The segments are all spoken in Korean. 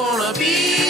gonna be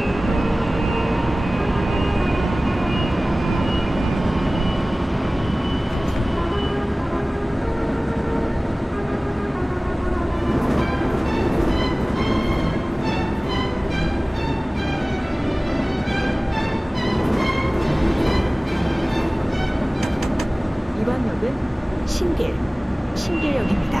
신길역입니다.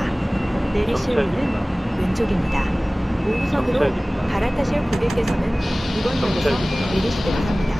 내리실. 문은 왼쪽입니다. 우후석으로 정차입니다. 갈아타실 고객께서는 이번 역에서. 내리시기 바랍니다.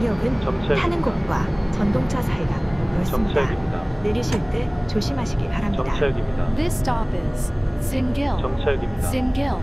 이 역은 정차입니다. 타는 곳과 전동차 사이가 넓습니다. 정차역입니다. 내리실 때 조심하시기 바랍니다. 정차역입니다. This stop is Singil. 정차역입니다. Singil.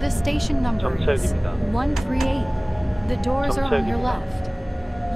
The station number is 정차역입니다. 138. The doors are on your left.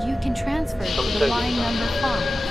You can transfer to the line number 5.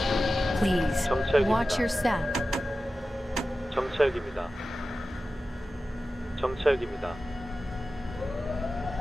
Please watch your step. 정차역입니다. 정차역입니다.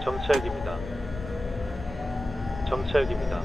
정차역입니다. 정차역입니다.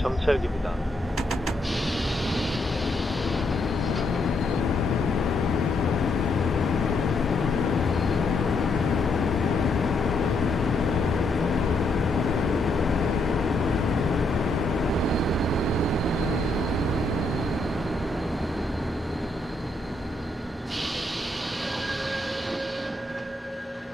정차역입니다.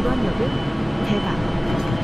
이번 역은 대방,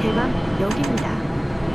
대방역입니다.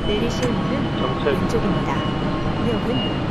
내리실 문은 정차역입니다. 왼쪽입니다. 이 역은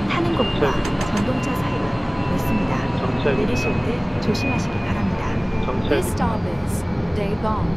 타는 곳과 정차역입니다. 전동차 사이가 넓습니다. 정차역입니다. 내리실 때 조심하시기 바랍니다. This 정차역입니다. stop is Daebong.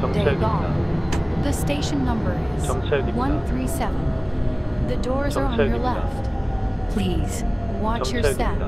정차역입니다. Daebong. The station number is 정차역입니다. 137. The doors are on your left. Please watch your step.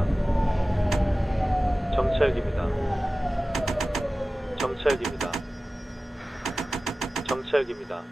정차역입니다. 정차역입니다.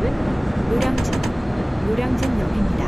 역은 노량진, 노량진역입니다.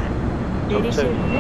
내리실 문은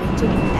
왼쪽입니다.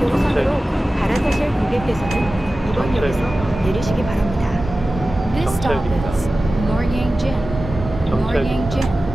고속선로 갈아타실 고객께서는 이번 역에서 내리시기 바랍니다. This stop is Noryangjin. Noryangjin.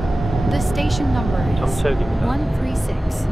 The station number is 136.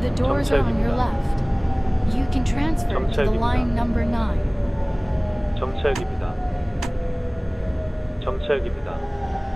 The doors are on your left. You can transfer to the line number 9. 정차역입니다. 정차역입니다.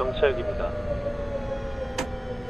정책입니다.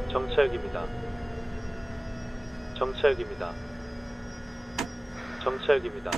정책입니다. 정책입니다. 정책입니다.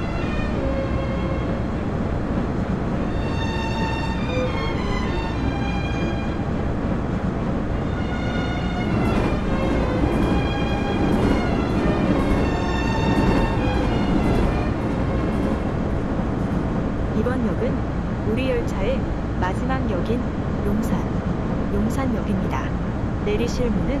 내리실 문은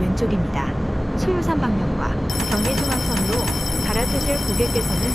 왼쪽입니다. 소요산 방면과 경의중앙선으로 갈아타실 고객께서는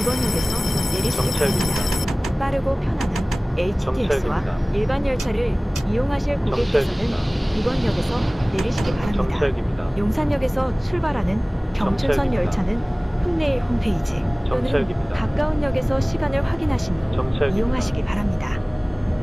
이번 역에서 내리시기 정책입니다. 바랍니다. 빠르고 편안한 HTX와. 일반 열차를 이용하실 고객께서는 정책입니다. 이번 역에서 내리시기 바랍니다. 용산역에서 출발하는 경춘선. 열차는 훗내일 홈페이지 또는. 가까운 역에서 시간을 확인하신 후. 이용하시기 바랍니다.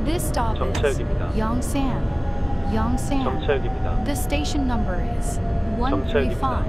This stop is. Yongsan. Yongsan. 정책입니다. The station number is 135.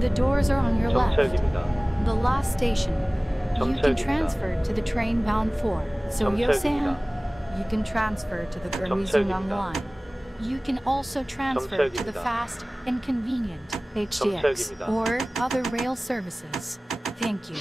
The doors are on your left. 정책입니다. The last station. You can 정책입니다. transfer to the train bound for 정책입니다. Soyosan. You can transfer to the Gurmizungang 정책입니다. line. You can also transfer to the 정책입니다. fast and convenient HDX 정책입니다. or other rail services. Thank you.